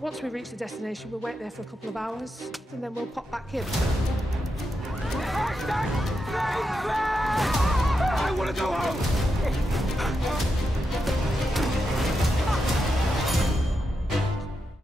Once we reach the destination, we'll wait there for a couple of hours, and then we'll pop back in.